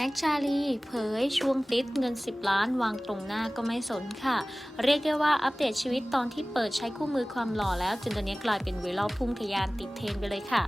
น็กชาลีเผยช่วงติดเงิน 10 ล้านวางตรงหน้าก็ไม่สนค่ะ เรียกได้ว่าอัปเดตชีวิตตอนที่เปิดใช้คู่มือความหล่อแล้ว จนตอนนี้กลายเป็นเวลาพุ่งทะยานติดเทรนไปเลยค่ะ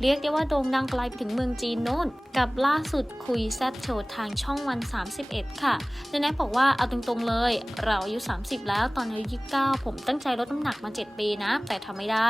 เรียกได้ว่าโด่งดังไกลไปถึงเมืองจีนโน่นกับล่าสุดคุยแซบโชว์ทางช่องวัน 31 ค่ะเดนแน็กบอกว่าเอาตรงๆเลย เราอายุ 30 แล้วตอนอายุ29 ผมตั้งใจลดน้ำหนักมา 7 ปีนะ แต่ทำไม่ได้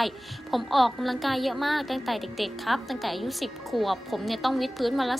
ผมออกกำลังกายเยอะมากตั้งแต่เด็ก ๆ ครับ ตั้งแต่อายุ 10 ขวบ ผมเนี่ยต้องวิดพื้นวันละ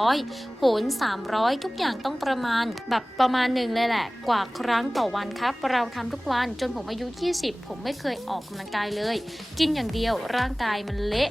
300โหน300 ทุกอย่างต้องประมาณ แบบประมาณหนึ่งเลยแหละ กว่าครั้งต่อวันครับ เราทำทุกวันจนผมอายุ 20 ผมไม่เคยออกกำลังกายเลย กินอย่างเดียวร่างกายมันเละ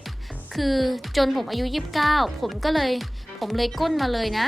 คือจนผมอายุ 29 ผมก็เลย ผมเลยก้นมาเลยนะ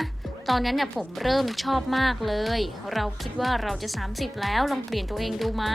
ตอนนั้นเนี่ยผมเริ่มชอบมากเลย เราคิดว่าเราจะ 30 แล้วลองเปลี่ยนตัวเองดูไหม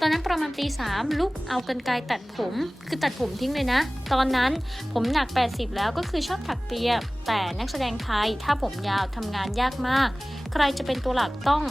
ตอนนั้นประมาณตีสามลุกเอากันไกลตัดผม คือตัดผมทิ้งเลยนะ ตอนนั้นผมหนัก 80 แล้วก็คือชอบถักเปีย แต่นักแสดงไทยถ้าผมยาวทำงานยากมาก ใครจะเป็นตัวหลักต้อง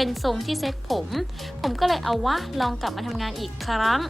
เป็นทรงที่เซ็ตผม ผมก็เลยเอาวะลองกลับมาทำงานอีกครั้ง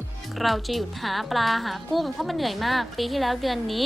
เราจะหยุดหาปลาหากุ้งเพราะมันเหนื่อยมาก ปีที่แล้วเดือนนี้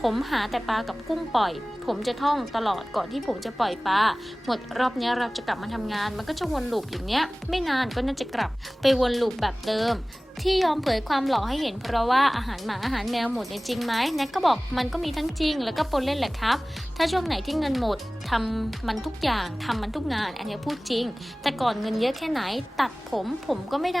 ผมหาแต่ปลากับกุ้งปล่อย ผมจะท่องตลอดก่อนที่ผมจะปล่อยปลาหมดรอบนี้เราจะกลับมาทำงาน มันก็จะวนลูปอย่างเนี้ย ไม่นานก็น่าจะกลับไปวนลูปแบบเดิมที่ยอมเผยความหล่อให้เห็นเพราะว่าอาหารหมาอาหารแมวหมดเนี่ยจริงไหมแน็กก็บอกมันก็มีทั้งจริง แล้วก็ปนเล่นแหละครับ ถ้าช่วงไหนที่เงินหมด ทำมันทุกอย่างทำมันทุกงาน อันนี้พูดจริง แต่ก่อนเงินเยอะแค่ไหน ตัดผมผมก็ไม่ไ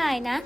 ด้นะ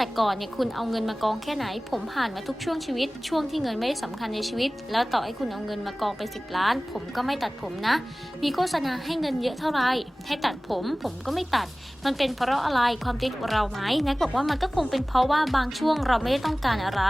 แต่ก่อนเนี่ยคุณเอาเงินมากองแค่ไหน ผมผ่านมาทุกช่วงชีวิต ช่วงที่เงินไม่ได้สำคัญในชีวิต แล้วต่อให้คุณเอาเงินมากองไป 10 ล้าน ผมก็ไม่ตัดผมนะ มีโฆษณาให้เงินเยอะเท่าไหร่ให้ตัดผมผมก็ไม่ตัด มันเป็นเพราะอะไรความติดเราไหมน็กบอกว่ามันก็คงเป็นเพราะว่าบางช่วงเราไม่ได้ต้องการอะไร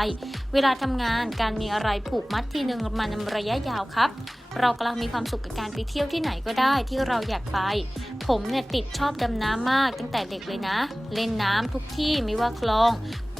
เวลาทำงานการมีอะไรผูกมัดทีหนึ่งมันระยะยาวครับเรากำลังมีความสุขกับการไปเที่ยวที่ไหนก็ได้ที่เราอยากไป ผมเนี่ยติดชอบดำน้ำมากตั้งแต่เด็กเลยนะ เล่นน้ำทุกที่ไม่ว่าคลอง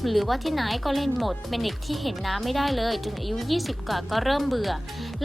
หรือว่าที่ไหนก็เล่นหมด เป็นเด็กที่เห็นน้ำไม่ได้เลย จนอายุ 20 กว่าก็เริ่มเบื่อ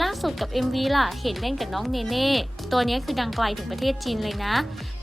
ล่าสุดกับ MV ล่ะ เห็นเล่นกับน้องเนเน่ตัวนี้คือดังไกลถึงประเทศจีนเลยนะ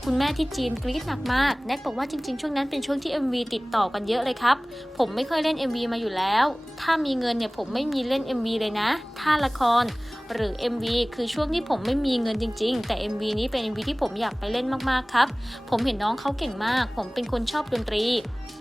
คุณแม่ที่จีนกรี๊ดหนักมาก แน็กบอกว่าจริงๆ ช่วงนั้นเป็นช่วงที่ MV ติดต่อกันเยอะเลยครับ ผมไม่เคยเล่น MV มาอยู่แล้ว ถ้ามีเงินเนี่ยผมไม่มีเล่น MV เลยนะ ถ้าละคร หรือ MV คือช่วงที่ผมไม่มีเงินจริง ๆ แต่ MV นี้เป็น MV ที่ผมอยากไปเล่นมากๆครับ ผมเห็นน้องเขาเก่งมาก ผมเป็นคนชอบดนตรี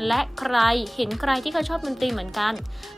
และใครเห็นใครที่เขาชอบดนตรีเหมือนกัน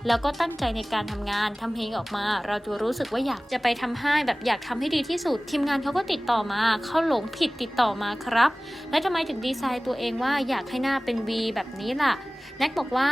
แล้วก็ตั้งใจในการทำงานทำเพลงออกมา เราจะรู้สึกว่าอยากจะไปทำให้แบบอยากทำให้ดีที่สุด ทีมงานเขาก็ติดต่อมาเขาหลงผิดติดต่อมาครับ และทำไมถึงดีไซน์ตัวเองว่าอยากให้หน้าเป็น V แบบนี้ล่ะแน็กบอกว่า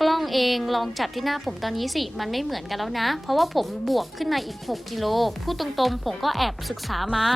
กล้องเองลองจับที่หน้าผมตอนนี้สิ มันไม่เหมือนกันแล้วนะ เพราะว่าผมบวกขึ้นมาอีก 6กิโลพูดตรงๆ ผมก็แอบศึกษามา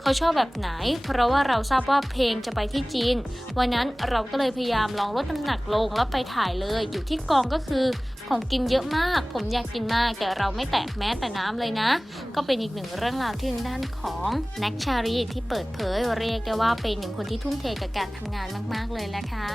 เขาชอบแบบไหน เพราะว่าเราทราบว่าเพลงจะไปที่จีน วันนั้นเราก็เลยพยายามลองลดน้ำหนักลงแล้วไปถ่ายเลย อยู่ที่กองก็คือของกินเยอะมาก ผมอยากกินมาก แต่เราไม่แตะแม้แต่น้ำเลยนะ ก็เป็นอีกหนึ่งเรื่องราวที่ทางด้านของแน็กชารีที่เปิดเผยเรียกได้ว่าเป็นหนึ่งคนที่ทุ่มเทกับการทำงานมาก ๆเลยแหละค่ะ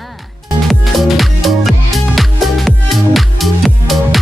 Música